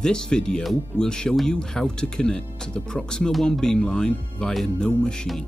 This video will show you how to connect to the Proxima One beamline via NoMachine.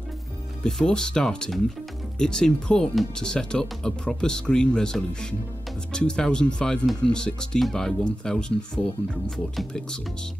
Before starting, it's important to set up a proper screen resolution of 2560 by 1440 pixels.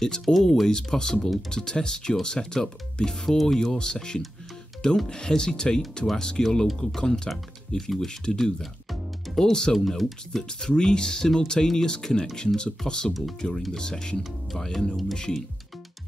It's always possible to test your setup before your session. Don't hesitate to ask your local contact if you wish to do that. Also note that three simultaneous connections are possible during the session via NoMachine.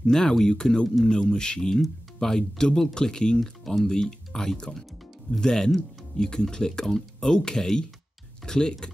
Now you can open NoMachine by double clicking on the icon. Then you can click on OK, click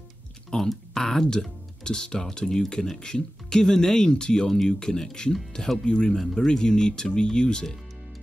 on Add to start a new connection, give a name to your new connection to help you remember if you need to reuse it.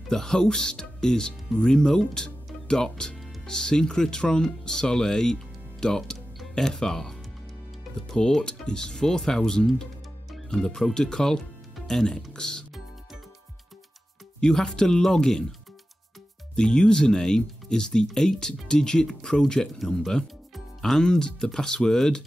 The host is remote.synchrotronsoleil.com fr. The port is 4000 and the protocol NX. You have to log in. The username is the 8-digit project number and the password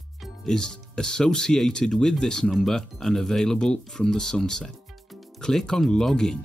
is associated with this number and available from the SUNset. Click on Login.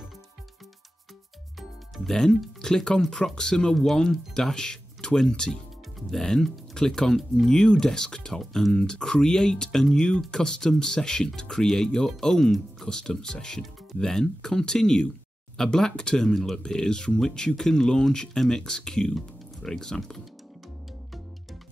Then click on Proxima 1-20. Then click on New Desktop and create a new custom session to create your own custom session. Then continue. A black terminal appears from which you can launch MXCuBE, for example.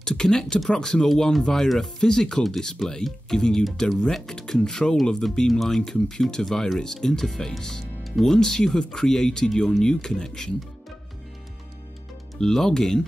To connect to Proxima One via a physical display, giving you direct control of the Beamline computer via its interface, once you have created your new connection, log in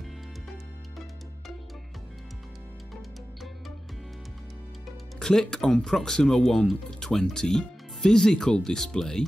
click on Proxima 120 physical display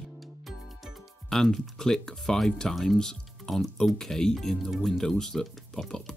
and click five times on OK in the windows that pop up.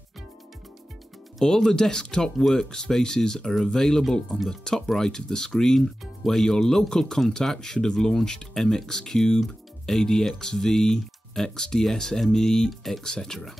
All the desktop workspaces are available on the top right of the screen where your local contact should have launched MXCuBE, ADXV, XDSME, etc.